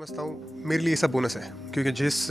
समझता हूँ, मेरे लिए सब बोनस है, क्योंकि जिस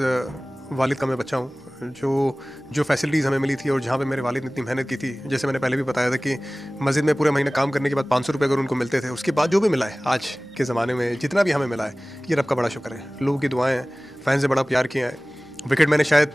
वालिद का मैं बच्चा हूँ, जो जो फैसिलिटीज़ हमें मिली थी और जहाँ पे मेरे वालिद ने इतनी मेहनत की थी, जैसे मैंने पहले भी बताया था कि मस्जिद में पूरे महीने काम करने के बाद पाँच सौ रुपये अगर उनको मिलते थे, उसके बाद जो भी मिला है, आज के ज़माने में, जितना भी हमें मिला है, ये रब का बड़ा शुक्र है। लोगों की दुआएँ हैं फ़ैन से बड़ा प्यार किया है। विकेट मैंने शायद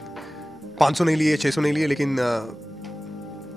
पाँच सौ नहीं लिए, छः सौ नहीं लिए, लेकिन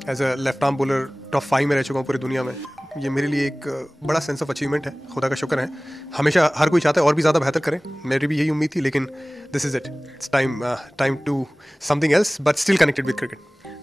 as a left arm bowler top five में रह चुका हूँ पूरी दुनिया में। ये मेरे लिए एक बड़ा सेंस ऑफ़ अचीवमेंट है, खुदा का शुक्र है। हमेशा हर कोई चाहता है और भी ज़्यादा बेहतर करें, मेरी भी यही उम्मीद थी, लेकिन this is it it's time time to something else but still connected with cricket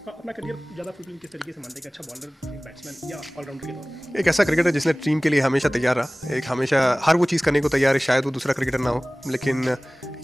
अपना करियर ज़्यादा फुलफिलिंग किस तरीके से मानते हैं अच्छा बॉलर बैट्समैन या ऑलराउंडर के तौर पर एक ऐसा क्रिकेटर जिसने टीम के लिए हमेशा तैयार रहा, एक हमेशा हर वो चीज़ करने को तैयार है, शायद वो दूसरा क्रिकेटर ना हो, लेकिन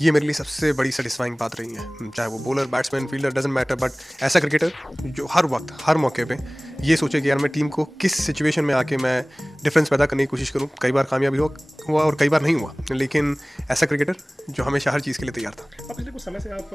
ये मेरे लिए सबसे बड़ी सेटिस्फाइंग बात रही है। चाहे वो bowler batsman fielder doesn't matter but ऐसा क्रिकेटर जो हर वक्त, हर मौके पे ये सोचे कि यार मैं टीम को किस सिचुएशन में आके मैं डिफरेंस पैदा करने की कोशिश करूँ, कई बार कामयाबी हो हुआ और कई बार नहीं हुआ। लेकिन ऐसा क्रिकेटर जो हमेशा हर चीज़ के लिए तैयार था। अब पिछले कुछ समय से आप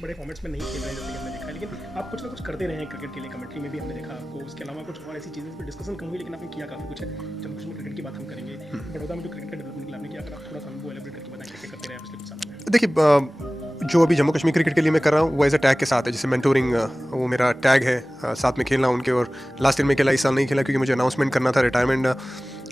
बड़े फॉर्मेट्स में नहीं खेल रहे हैं जैसे हमने देखा है लेकिन आप कुछ ना कुछ करते रहे हैं क्रिकेट के लिए कमेंट्री में भी हमने देखा आपको। उसके अलावा कुछ और ऐसी चीज़ें पर डिस्कशन कम हुई लेकिन आपने किया काफ़ी कुछ है। जब कुछ क्रिकेट की बात हम करेंगे। बड़ौदा में जो क्रिकेट डेवलपमेंट के लिए आपने किया थोड़ा सा वो एलिब्रेट करके बताएँ कैसे करते रहे पिछले कुछ समय में। देखिए जो अभी जम्मू कश्मीर क्रिकेट के लिए मैं कर रहा हूँ, वो एज अ टैग के साथ है। जैसे मेंटोरिंग वो मेरा टैग है साथ में खेलना उनके और लास्ट ईयर में खेला, इस साल नहीं खेला, क्योंकि मुझे अनाउंसमेंट करना था रिटायरमेंट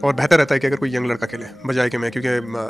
और बेहतर रहता है कि अगर कोई यंग लड़का खेले, बजाय कि मैं, क्योंकि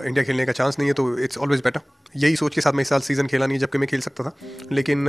इंडिया खेलने का चांस नहीं है तो इट्स ऑलवेज बेटर यही सोच के साथ मैं इस साल सीज़न खेला नहीं, जबकि मैं खेल सकता था। लेकिन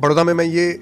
बड़ौदा में मैं ये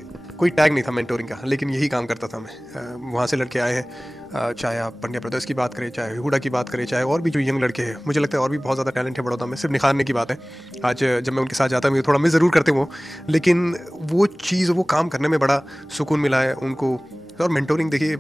कोई टैग नहीं था मेंटोरिंग का, लेकिन यही काम करता था मैं। वहाँ से लड़के आए हैं। चाहे आप पंड्या ब्रदर्स की बात करें, चाहे हुडा की बात करें, चाहे और भी जो यंग लड़के हैं, मुझे लगता है और भी बहुत ज़्यादा टैलेंट है बड़ौदा में, सिर्फ़ निखारने की बात है। आज जब मैं उनके साथ जाता हूँ थोड़ा मैं ज़रूर करते हूँ लेकिन वो चीज़, वो काम करने में बड़ा सुकून मिला है उनको। और मेंटोरिंग देखिए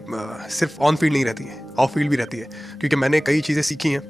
सिर्फ़ ऑन फ़ील्ड नहीं रहती है ऑफ़ फ़ील्ड भी रहती है, क्योंकि मैंने कई चीज़ें सीखी हैं,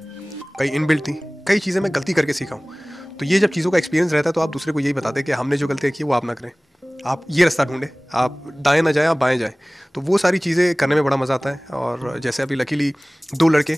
कई इनबिल्ट थी, कई चीज़ें मैं गलती करके सीखा हूँ। तो ये जब चीज़ों का एक्सपीरियंस रहता है तो आप दूसरे को यही बताते हैं कि हमने जो गलतियाँ की, वो आप ना करें। आप ये रास्ता ढूंढें। आप दाएँ ना जाएँ, आप बाएँ जाएँ। तो वो सारी चीज़ें करने में बड़ा मज़ा आता है। और जैसे अभी लकीली दो लड़के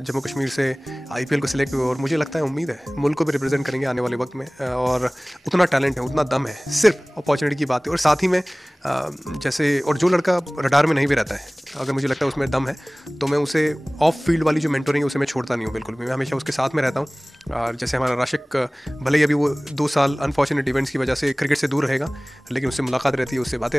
जम्मू कश्मीर से आईपीएल को सिलेक्ट हुए और मुझे लगता है, उम्मीद है, मुल्क को भी रिप्रेजेंट करेंगे आने वाले वक्त में। और उतना टैलेंट है, उतना दम है, सिर्फ़ अपॉर्चुनिटी की बात है। और साथ ही में जैसे, और जो लड़का रडार में नहीं भी रहता है अगर मुझे लगता है उसमें दम है तो मैं उसे ऑफ़ फ़ील्ड वाली जो मेंटोरिंग है, उसे मैं छोड़ता नहीं हूँ, बिल्कुल भी। मैं हमेशा उसके साथ में रहता हूँ। और जैसे हमारा राशिक, भले ही अभी वो दो साल अनफॉर्चुनेट इवेंट्स की वजह से क्रिकेट से दूर रहेगा, लेकिन उससे मुलाकात रहती है, उससे बातें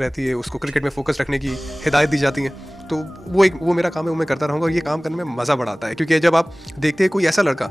रहती है, उसको क्रिकेट में फोकस रखने की हिदायत दी जाती है तो वो एक, वो मेरा काम है, वो मैं करता रहूँगा और ये काम करने में मज़ा बड़ा आता है। क्योंकि जब आप देखते हैं कोई ऐसा लड़का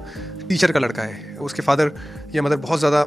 टीचर का लड़का है, उसके फादर या मदर बहुत ज़्यादा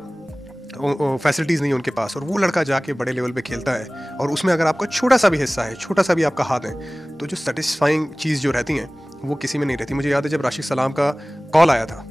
फैसिलिटीज़ नहीं उनके पास। और वो लड़का जाके बड़े लेवल पे खेलता है और उसमें अगर आपका छोटा सा भी हिस्सा है छोटा सा भी आपका हाथ है तो जो सेटिस्फाइंग चीज़ जो रहती हैं वो किसी में नहीं रहती। मुझे याद है जब राशिद सलाम का कॉल आया था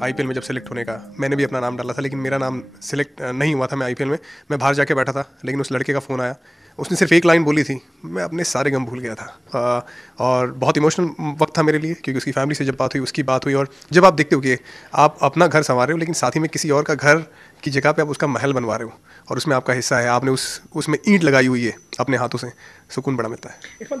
आईपीएल में जब सेलेक्ट होने का मैंने भी अपना नाम डाला था लेकिन मेरा नाम सेलेक्ट नहीं हुआ था मैं आईपीएल में। मैं बाहर जाके बैठा था लेकिन उस लड़के का फ़ोन आया। उसने सिर्फ़ एक लाइन बोली थी मैं अपने सारे गम भूल गया था। आ, और बहुत इमोशनल वक्त था मेरे लिए क्योंकि उसकी फैमिली से जब बात हुई उसकी बात हुई और जब आप देखते हो कि आप अपना घर संवार रहे हो लेकिन साथ ही में किसी और का घर की जगह पे आप उसका महल बनवा रहे हो और उसमें आपका हिस्सा है आपने उस उसमें ईंट लगाई हुई है अपने हाथों से सुकून बड़ा मिलता है। इरफान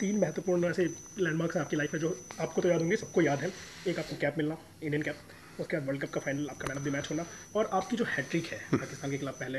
तीन महत्वपूर्ण ऐसे लैंडमार्क्स हैं आपकी लाइफ में जो आपको तो याद होंगे सबको याद है। एक आपको कैप मिलना इंडियन कैप उसके बाद वर्ल्ड कप का फाइनल आपका मैन ऑफ़ द मैच होना और आपकी जो हैट्रिक है पाकिस्तान के खिलाफ पहले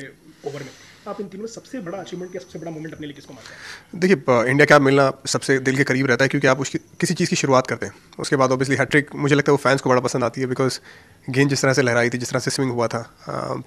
ओवर में आप इन तीनों में सबसे बड़ा अचीवमेंट या सबसे बड़ा मोमेंट अपने लिए किसको मानते हैं? देखिए इंडिया कैप मिलना सबसे दिल के करीब रहता है क्योंकि आप उसकी किसी चीज़ की शुरुआत करते हैं। उसके बाद ऑब्वियसली हैट्रिक मुझे लगता है वो फैंस को बड़ा पसंद आती है बिकॉज़ गेंद जिस तरह से लहराई थी, जिस तरह से स्विंग हुआ था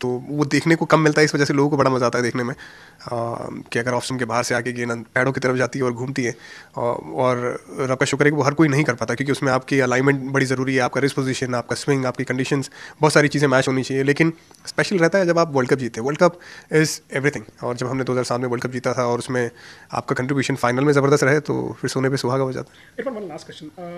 तो वो देखने को कम मिलता है, इस वजह से लोगों को बड़ा मज़ा आता है देखने में। कि अगर ऑप्शन के बाहर से आके गेंद पैडों की तरफ़ जाती है और घूमती है और रब का शुक्र है कि वो हर कोई नहीं कर पाता, क्योंकि उसमें आपकी अलाइनमेंट बड़ी ज़रूरी है, आपका रिस्ट पोजिशन आपका स्विंग आपकी कंडीशन बहुत सारी चीज़ें मैच होनी चाहिए। लेकिन स्पेशल रहता है जब आप वर्ल्ड कप जीते। वर्ल्ड कप इज़ एवरीथिंग और जब हमने दो हज़ार में वर्ल्ड कप जीता था और उसमें आपका कंट्रीब्यूशन फाइनल में ज़बरदस्त रहे तो फिर सोने पर सुहागा हो जाता है।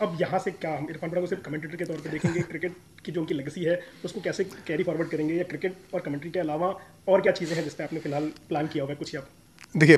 अब यहाँ से क्या हम इरफान को सिर्फ़ कमेंटेटर के तौर पर देखेंगे क्रिकेट की जो उनकी लेगेसी है उसको कैसे कैरी फॉरवर्ड करेंगे या क्रिकेट और कमेंट्री के अलावा और क्या चीज़ें हैं जिस पर आपने फ़िलहाल प्लान किया हुआ कुछ आप देखिए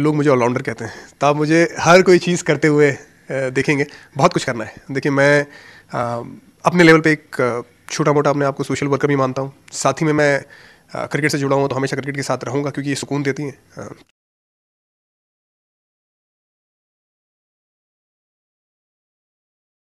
लोग मुझे ऑलराउंडर कहते हैं तो आप मुझे हर कोई चीज़ करते हुए देखेंगे। बहुत कुछ करना है। देखिए मैं आ, अपने लेवल पे एक छोटा मोटा अपने आप को सोशल वर्कर भी मानता हूँ। साथ ही में मैं क्रिकेट से जुड़ा हूँ तो हमेशा क्रिकेट के साथ रहूँगा क्योंकि ये सुकून देती हैं।